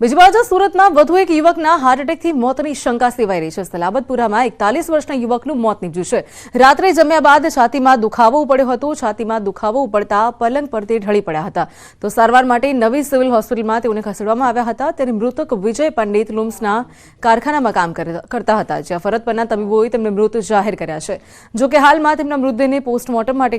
બીજી બાજુ સુરતમાં વધુ એક યુવકના હાર્ટ એટેકથી મોતની શંકા સેવાઈ રહી છે. સલાબતપુરામાં એકતાલીસ વર્ષના યુવકનું મોત નીપજ્યું છે. રાત્રે જમ્યા બાદ છાતીમાં દુખાવો પડ્યો હતો. છાતીમાં દુખાવો પડતા પલંગ પરથી ઢળી પડ્યા હતા. તો સારવાર માટે નવી સિવિલ હોસ્પિટલમાં તેઓને ખસેડવામાં આવ્યા હતા. ત્યારે મૃતક વિજય પંડિત લુમ્સના કારખાનામાં કામ કર- કરતા હતા. જ્યાં ફરજ પરના તબીબોએ તેમને મૃત જાહેર કર્યા છે. જો કે હાલમાં તેમના મૃતદેહને પોસ્ટમોર્ટમ માટે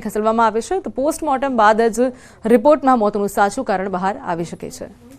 ખસેડવામાં આવે છે. તો પોસ્ટમોર્ટમ બાદ જ રિપોર્ટમાં મોતનું સાચું કારણ બહાર આવી શકે છે.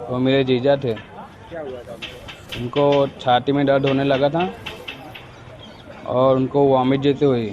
वो मेरे जीजा थे। उनको? छाती में दर्द होने लगा था और उनको वॉमिट जैसे हुई।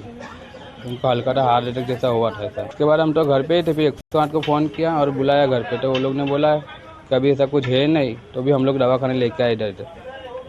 उनको हल्का था हार्ट अटैक जैसा हुआ था ऐसा। उसके बाद हम तो घर पे ही थे फिर एक सौ आठ को फ़ोन किया और बुलाया घर पे तो वो लोग ने बोला कि अभी ऐसा कुछ है नहीं तो भी हम लोग दवा खाने लेके आए इधर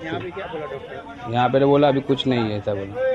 यहाँ पे तो बोला अभी कुछ नहीं है ऐसा बोला।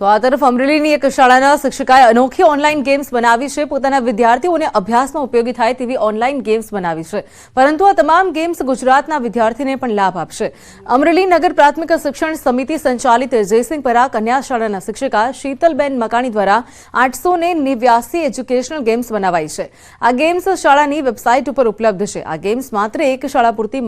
તો આ તરફ અમરેલીની એક શાળાના શિક્ષકાએ અનોખી ઓનલાઈન ગેમ્સ બનાવી છે. પોતાના વિદ્યાર્થીઓને અભ્યાસમાં ઉપયોગી થાય તેવી ઓનલાઈન ગેમ્સ બનાવી છે. પરંતુ આ તમામ ગેમ્સ ગુજરાતના વિદ્યાર્થીને પણ લાભ આપશે. અમરેલી નગર પ્રાથમિક શિક્ષણ સમિતિ સંચાલિત જયસિંહપરા કન્યા શાળાના શિક્ષિકા શીતલબેન મકાણી દ્વારા આઠસો ને નેવ્યાસી એજ્યુકેશનલ ગેમ્સ બનાવાઈ છે. આ ગેમ્સ શાળાની વેબસાઇટ ઉપર ઉપલબ્ધ છે. આ ગેમ્સ માત્ર એક શાળા પૂરતી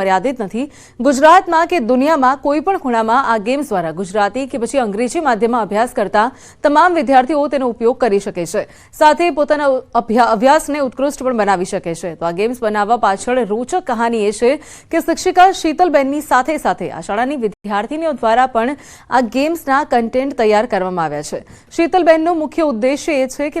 મર્યાદિત નથી. ગુજરાતમાં કે દુનિયામાં કોઈ પણ ખૂણામાં આ ગેમ્સ દ્વારા ગુજરાતી કે પછી અંગ્રેજી માધ્યમમાં અભ્યાસ કરતા તમામ વિદ્યાર્થીઓ તેનો ઉપયોગ કરી શકે છે. સાથે પોતાના અભ્યા- અભ્યાસને ઉત્કૃષ્ટ પણ બનાવી શકે છે. તો આ ગેમ્સ બનાવવા પાછળ રોચક કહાની એ છે કે શિક્ષિકા શીતલબેનની સાથે સાથે આ શાળાની વિદ્યાર્થીનીઓ દ્વારા પણ આ ગેમ્સના કન્ટેન્ટ તૈયાર કરવામાં આવ્યા છે. શીતલબેનનો મુખ્ય ઉદ્દેશ્ય એ છે કે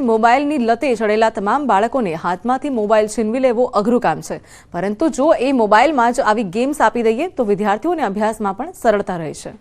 મોબાઈલની લતે ચડેલા તમામ બાળકોને હાથમાંથી મોબાઈલ છીનવી લેવો અઘરું કામ છે. પરંતુ જો એ મોબાઈલમાં જ આવી ગેમ્સ આપી દઈએ તો વિદ્યાર્થીઓને અભ્યાસમાં પણ સરળતા રહે છે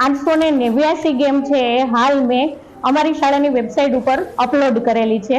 આઠસો ને નેવ્યાસી ગેમ છે એ હાલ મેં અમારી શાળાની વેબસાઇટ ઉપર અપલોડ કરેલી છે.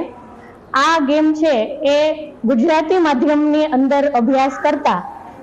આ ગેમ છે એ ગુજરાતી માધ્યમની અંદર અભ્યાસ કરતા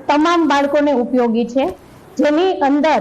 તમામ બાળકોને ઉપયોગી છે. જેની અંદર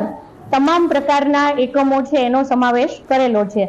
તમામ પ્રકારના એકમો છે એનો સમાવેશ કરેલો છે.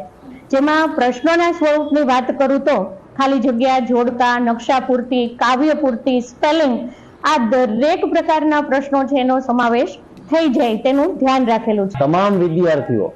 જેમાં પ્રશ્નોના સ્વરૂપની વાત કરું તો ખાલી જગ્યા જોડકા નકશા પૂર્તિ કાવ્ય પૂર્તિ સ્પેલિંગ આ દરેક પ્રકારના પ્રશ્નો છે એનો સમાવેશ થઈ જાય તેનું ધ્યાન રાખેલું છે. તમામ વિદ્યાર્થીઓ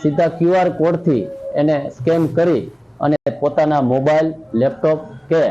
સીધા ક્યુઆર કોડથી એને સ્કેન કરી અને પોતાના મોબાઈલ લેપટોપ કે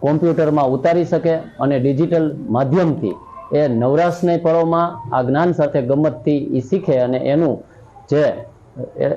કોમ્પ્યુટરમાં ઉતારી શકે અને ડિજિટલ માધ્યમથી એ નવરાશની પળોમાં આ જ્ઞાન સાથે ગમતથી એ શીખે અને એનું જે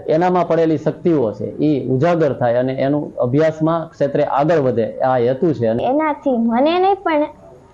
એનામાં પડેલી શક્તિઓ છે એ ઉજાગર થાય અને એનું અભ્યાસમાં ક્ષેત્રે આગળ વધે આ હેતુ છે. એનાથી મને નહીં પણ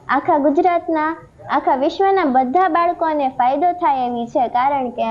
આખા ગુજરાતના આખા વિશ્વના બધા બાળકોને ફાયદો થાય એવી છે, કારણ કે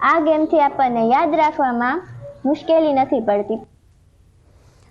આ ગેમથી આપણને યાદ રાખવામાં મુશ્કેલી નથી પડતી.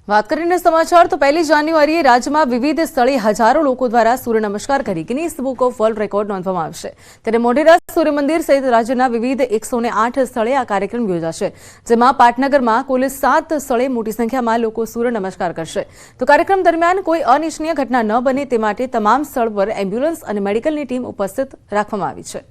વાત કરીને સમાચાર, તો પહેલી જાન્યુઆરીએ રાજ્યમાં વિવિધ સ્થળે હજારો લોકો દ્વારા સૂર્ય નમસ્કાર કરી. Guinness Book of World Record નોંધવામાં આવશે. ત્યારે મોઢેરા સૂર્ય મંદિર સહિત રાજ્યના વિવિધ એકસો આઠ સ્થળે આ કાર્યક્રમ યોજાશે, જેમાં પાટનગરમાં કુલ સાત સ્થળે મોટી સંખ્યામાં લોકો સૂર્ય નમસ્કાર કરશે. તો કાર્યક્રમ દરમિયાન કોઈ અનિચ્છનીય ઘટના ન બને તે માટે તમામ સ્થળ પર એમ્બ્યુલન્સ અને મેડિકલની ટીમ ઉપસ્થિત રાખવામાં આવી છે.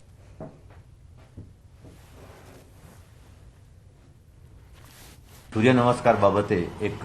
સૂર્ય નમસ્કાર બાબતે એક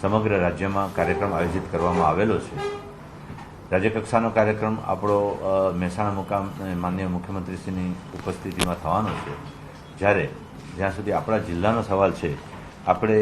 સમગ્ર રાજ્યમાં કાર્યક્રમ આયોજિત કરવામાં આવેલો છે. રાજ્યકક્ષાનો કાર્યક્રમ આપણો મહેસાણા મુકામ માન્ય મુખ્યમંત્રીશ્રીની ઉપસ્થિતિમાં થવાનો છે. જ્યારે જ્યાં સુધી આપણા જિલ્લાનો સવાલ છે, આપણે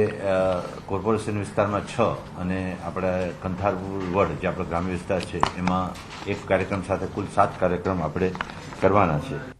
કોર્પોરેશન વિસ્તારમાં છ અને આપણા કંથારપુર વડ, જે આપણો ગ્રામ્ય વિસ્તાર છે, એમાં એક કાર્યક્રમ સાથે કુલ સાત કાર્યક્રમ આપણે કરવાના છે.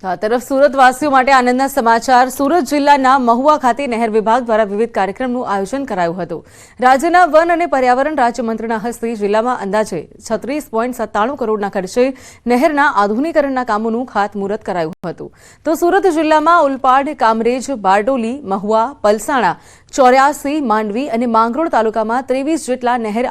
તરફ સુરતવાસીઓ માટે આનંદના સમાચાર. સુરત જિલ્લાના મહુવા ખાતે નહેર વિભાગ દ્વારા વિવિધ કાર્યક્રમનું આયોજન કરાયું હતું. રાજ્યના વન અને પર્યાવરણ રાજ્યમંત્રીના હસ્તે જિલ્લામાં અંદાજે છત્રીસ પોઈન્ટ સત્તાણું કરોડના ખર્ચે નહેરના આધુનિકરણના કામોનું ખાતમુહૂર્ત કરાયું હતું. તો સુરત જિલ્લામાં ઉલપાડ, કામરેજ, બારડોલી, મહુવા, પલસાણા ચોર્યાસી, માંડવી અને માંગરોળ તાલુકામાં ત્રેવીસ જેટલા નહેર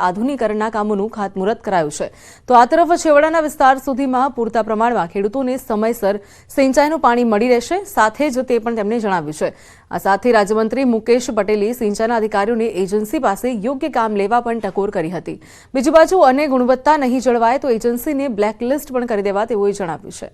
આધુનિકરણના કામોનું ખાતમુહૂર્ત કરાયું છે. તો આ તરફ છેવાડાના વિસ્તાર સુધીમાં પૂરતા પ્રમાણમાં ખેડૂતોને સમયસર સિંચાઈનું પાણી મળી રહેશે, સાથે જ તે પણ તેમણે જણાવ્યું છે. આ સાથે રાજ્યમંત્રી મુકેશ પટેલે સિંચાઈના અધિકારીઓને એજન્સી પાસે યોગ્ય કામ લેવા પણ ટકોર કરી હતી. બીજી બાજુ અને ગુણવત્તા નહીં જળવાય તો એજન્સીને બ્લેકલિસ્ટ પણ કરી દેવા તેઓએ જણાવ્યું છે.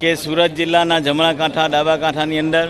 કે સુરત જિલ્લાના જમણા કાંઠા, ડાબા કાંઠાની અંદર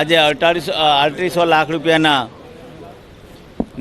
આજે અડતાલીસો અડત્રીસો લાખ રૂપિયાના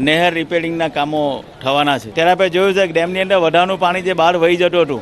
નહેર રિપેરિંગના કામો થવાના છે. ત્યારે આપણે જોયું છે કે ડેમની અંદર વધારાનું પાણી જે બહાર વહી જતું હતું,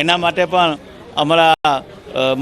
એના માટે પણ અમારા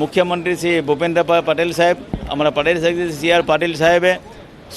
મુખ્યમંત્રી શ્રી ભૂપેન્દ્રભાઈ પટેલ સાહેબ, અમારા પટેલ સાહેબ સી આર પાટીલ સાહેબે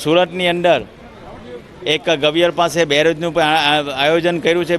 સુરતની અંદર એક ગવિયર પાસે બેરેજનું આયોજન કર્યું છે.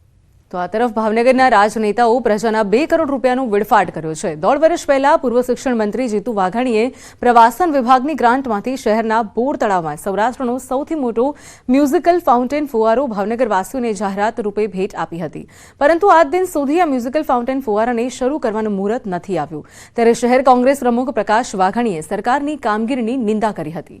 તો આ તરફ ભાવનગરના રાજનેતાઓ પ્રજાના બે કરોડ રૂપિયાનું વેડફાટ કર્યો છે. દોઢ વર્ષ પહેલા પૂર્વ શિક્ષણ મંત્રી જીતુ વાઘાણીએ પ્રવાસન વિભાગની ગ્રાન્ટમાંથી શહેરના બોર તળાવમાં સૌરાષ્ટ્રનો સૌથી મોટો મ્યુઝિકલ ફાઉન્ટેન ફુવારો ભાવનગરવાસીઓને જાહેરાત રૂપે ભેટ આપી હતી. પરંતુ આજ દિન સુધી આ મ્યુઝિકલ ફાઉન્ટેન ફુવારાને શરૂ કરવાનું મુહૂર્ત નથી આવ્યું. ત્યારે શહેર કોંગ્રેસ પ્રમુખ પ્રકાશ વાઘાણીએ સરકારની કામગીરીની નિંદા કરી હતી.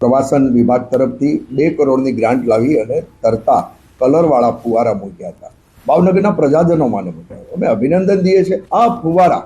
પ્રવાસન વિભાગ તરફથી બે કરોડની ગ્રાન્ટ લાવી અને તરતા કલરવાળા ફુવારા મૂક્યા હતા. ભાવનગરના પ્રજાજનો માને મૂક્યા અમે અભિનંદન દઈએ છીએ. આ ફુવારા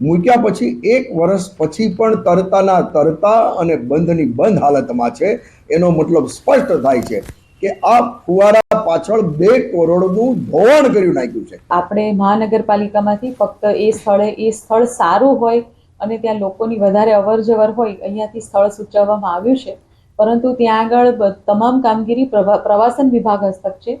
મૂક્યા પછી એક વર્ષ પછી પણ તરતાના તરતા અને બંધની બંધ હાલતમાં છે. એનો મતલબ સ્પષ્ટ થાય છે કે આ ફુવારા પાછળ બે કરોડનું ધોવાણ કર્યું નાખ્યું છે. આપણે મહાનગરપાલિકામાંથી ફક્ત એ સ્થળે, એ સ્થળ સારું હોય અને ત્યાં લોકોની વધારે અવર જવર હોય, અહીંયાથી સ્થળ સૂચવવામાં આવ્યું છે. પરંતુ ત્યાં આગળ તમામ કામગીરી પ્રવા- પ્રવાસન વિભાગ હસ્તક છે.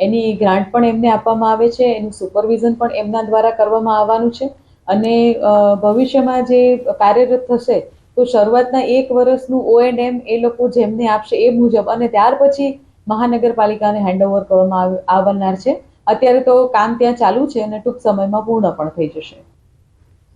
એની ગ્રાન્ટ પણ એમને આપવામાં આવે છે, એનું સુપરવિઝન પણ એમના દ્વારા કરવામાં આવવાનું છે. અને ભવિષ્યમાં જે કાર્યરત થશે, તો શરૂઆતના એક વર્ષનું ઓ એન્ડ એમ એ લોકો જેમને આપશે એ મુજબ અને ત્યાર પછી મહાનગરપાલિકાને હેન્ડઓવર કરવામાં આવ- આવનાર છે. અત્યારે તો કામ ત્યાં ચાલુ છે અને ટૂંક સમયમાં પૂર્ણ પણ થઈ જશે.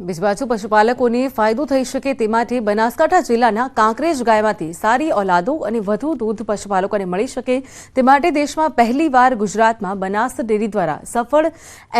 બીજી પશુપાલકોને ફાયદો થઈ શકે તે માટે બનાસકાંઠા જિલ્લાના કાંકરેજ ગાયમાંથી સારી ઓલાદો અને વધુ દૂધ પશુપાલકોને મળી શકે તે માટે દેશમાં પહેલીવાર ગુજરાતમાં બનાસ ડેરી દ્વારા સફળ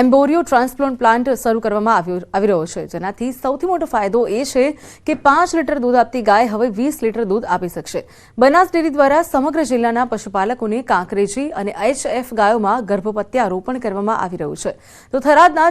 એમ્બોરિયો ટ્રાન્સપ્લાન્ટ પ્લાન્ટ શરૂ કરવામાં આવી રહ્યો છે. જેનાથી સૌથી મોટો ફાયદો એ છે કે પાંચ લીટર દૂધ આપતી ગાય હવે વીસ લીટર દૂધ આપી શકશે. બનાસ ડેરી દ્વારા સમગ્ર જિલ્લાના પશુપાલકોને કાંકરેજી અને એચએફ ગાયોમાં ગર્ભપત્યારોપણ કરવામાં આવી રહ્યું છે. તો થરાદના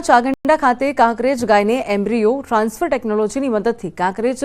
ખાતે કાંકરેજ ગાયને એમ્બ્રિયો ટ્રાન્સફર ટેકનોલોજીની મદદથી કાંકરેજ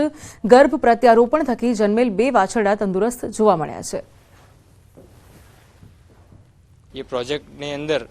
ગર્ભ પ્રત્યારોપણ થકી જન્મેલ બે વાછરડા તંદુરસ્ત જોવા મળ્યા છે. એ પ્રોજેક્ટની અંદર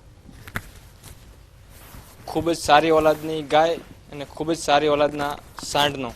ખૂબ જ સારી ઓલાદની ગાય અને ખૂબ જ સારી ઓલાદના સાંઢનો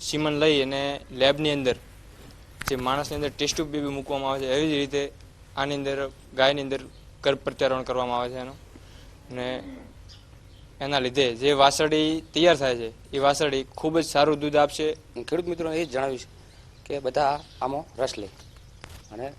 સીમન લઈ અને લેબની અંદર જે માણસની અંદર ટેસ્ટ ટ્યુબ બી મૂકવામાં આવે છે, એવી જ રીતે આની અંદર ગાયની અંદર ગર્ભ પ્રત્યારોપણ કરવામાં આવે છે એનું. અને એના લીધે જે વાસળી તૈયાર થાય છે, એ વાસળી ખૂબ જ સારું દૂધ આપશે. ખેડૂત મિત્રોને એ જ જણાવ્યું કે બધા આમાં રસ લે. અને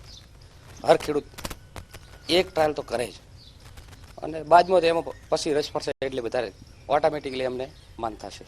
હર ખેડૂત એક ટ્રાયલ તો કરે જ. અને બાદમાં તો એમાં પછી રસ પડશે એટલે વધારે ઓટોમેટિકલી અમને માન થશે.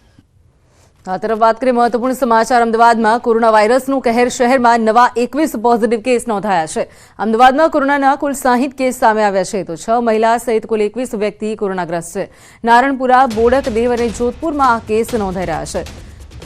આ તરફ વાત કરીએ મહત્વપૂર્ણ સમાચાર. અમદાવાદમાં કોરોના વાયરસનું કહેર શહેરમાં નવા એકવીસ પોઝિટિવ કેસ નોંધાયા છે. અમદાવાદમાં કોરોનાના કુલ સાહીઠ કેસ સામે આવ્યા છે. તો છ મહિલા સહિત કુલ એકવીસ વ્યક્તિ કોરોનાગ્રસ્ત છે. નારણપુરા, બોડક, દેવ અને જોધપુરમાં આ કેસ નોંધાઈ રહ્યા છે.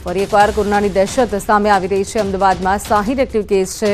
ફરી એકવાર કોરોનાની દહેશત સામે આવી રહી છે. અમદાવાદમાં સાહીઠ એક્ટિવ કેસ છે.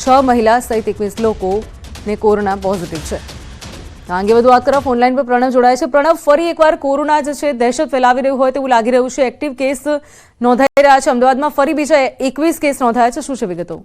છ મહિલા સહિત એકવીસ લોકોને કોરોના પોઝિટિવ છે. આ અંગે વધુ વાત તરફ ઓનલાઈન પર પ્રણવ જોડાય છે. પ્રણવ, ફરી એકવાર કોરોના જે છે, દહેશત ફેલાવી રહ્યું હોય તેવું લાગી રહ્યું છે. એક્ટિવ કેસ નોંધાઈ રહ્યા છે. અમદાવાદમાં ફરી બીજા એકવીસ કેસ નોંધાયા છે. શું છે વિગતો?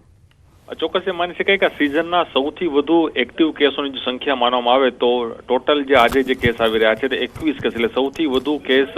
ચોક્કસ એ માની શકાય કે સિઝનના સૌથી વધુ એક્ટિવ કેસોની જે સંખ્યા માનવામાં આવે તો ટોટલ જે આજે જે કેસ આવી રહ્યા છે તે એકવીસ કેસ એટલે સૌથી વધુ કેસ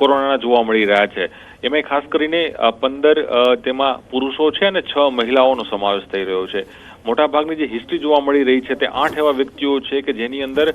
કોરોનાના જોવા મળી રહ્યા છે. એમાં ખાસ કરીને પંદર તેમાં પુરુષો છે અને છ મહિલાઓનો સમાવેશ થઈ રહ્યો છે. મોટાભાગની જે હિસ્ટ્રી જોવા મળી રહી છે તે આઠ એવા વ્યક્તિઓ છે કે જેની અંદર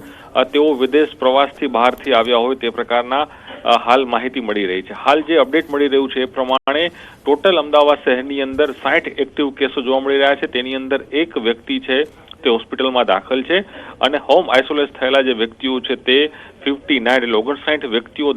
તેઓ વિદેશ પ્રવાસથી બહારથી આવ્યા હોય તે પ્રકારના હાલ માહિતી મળી રહી છે. હાલ જે અપડેટ મળી રહ્યું છે એ પ્રમાણે ટોટલ અમદાવાદ શહેરની અંદર સાઠ એક્ટિવ કેસો જોવા મળી રહ્યા છે. તેની અંદર એક વ્યક્તિ છે તે હોસ્પિટલમાં દાખલ છે અને હોમ આઇસોલેટ થયેલા જે વ્યક્તિઓ છે તે ફિફ્ટી નાઇન એટલે ઓગણસાઠ વ્યક્તિઓ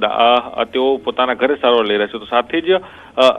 તેઓ પોતાના ઘરે સારવાર લઈ રહ્યા છે. તો સાથે જ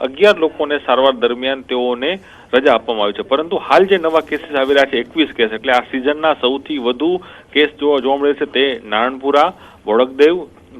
અગિયાર લોકોને સારવાર દરમિયાન તેઓને રજા આપવામાં આવી છે. પરંતુ હાલ જે નવા કેસીસ આવી રહ્યા છે, એકવીસ કેસ, એટલે આ સિઝનના સૌથી વધુ કેસ જોવા જોવા મળે છે તે નારણપુરા બોડકદેવ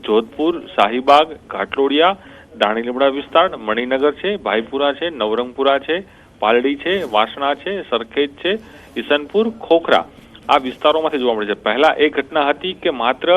જોધપુર, શાહીબાગ, ઘાટલોડિયા દાણીલીમડા વિસ્તાર, મણિનગર છે, ભાઈપુરા છે, નવરંગપુરા છે પાલડી છે, વાસણા છે, સરખેજ છે, ઈસનપુર, ખોખરા આ વિસ્તારોમાંથી જોવા મળે છે. પહેલા એ ઘટના હતી કે માત્ર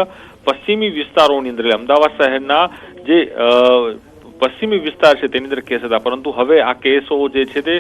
પશ્ચિમી વિસ્તારોની અંદર અમદાવાદ શહેરના જે પશ્ચિમી વિસ્તાર છે તેની અંદર કેસ હતા. પરંતુ હવે આ કેસો જે છે તે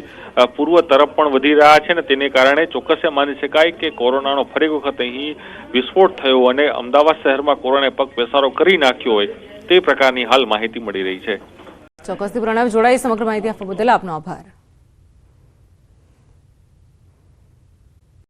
પૂર્વ તરફ પણ વધી રહ્યા છે ને તેને કારણે ચોક્કસ માની શકાય કે કોરોનાનો ફરી વખત અહીં વિસ્ફોટ થયો અને અમદાવાદ શહેરમાં કોરોનાએ પગ પેસારો કરી નાખ્યો હોય તે પ્રકારની હાલ માહિતી મળી રહી છે. ચોક્કસથી પ્રણવ જોડાઈ સમગ્ર માહિતી આપવા બદલ આપનો આભાર.